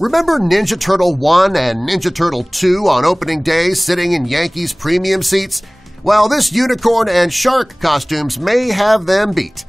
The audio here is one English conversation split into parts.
Remember Ninja Turtle 1 and Ninja Turtle 2 on opening day sitting in Yankees premium seats? Well, this unicorn and shark costumes may have them beat.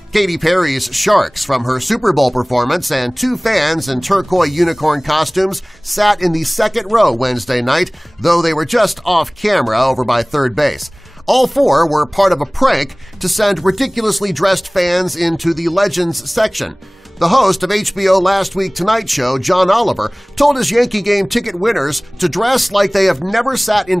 Katy Perry's Sharks from her Super Bowl performance and two fans in turquoise unicorn costumes sat in the second row Wednesday night, though they were just off-camera over by third base. All four were part of a prank to send ridiculously dressed fans into the Legends section. The host of HBO Last Week Tonight Show, John Oliver, told his Yankee game ticket winners to dress like they have never sat in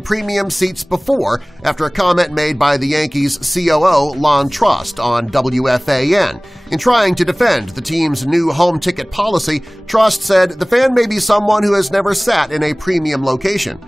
premium seats before after a comment made by the Yankees' COO Lonn Trost on WFAN. In trying to defend the team's new home ticket policy, Trost said the fan may be someone who has never sat in a premium location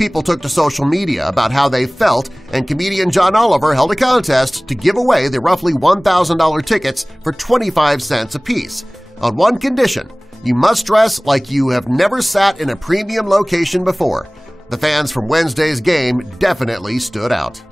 people took to social media about how they felt, and comedian John Oliver held a contest to give away the roughly $1,000 tickets for 25 cents apiece. On one condition, you must dress like you have never sat in a premium location before. The fans from Wednesday's game definitely stood out.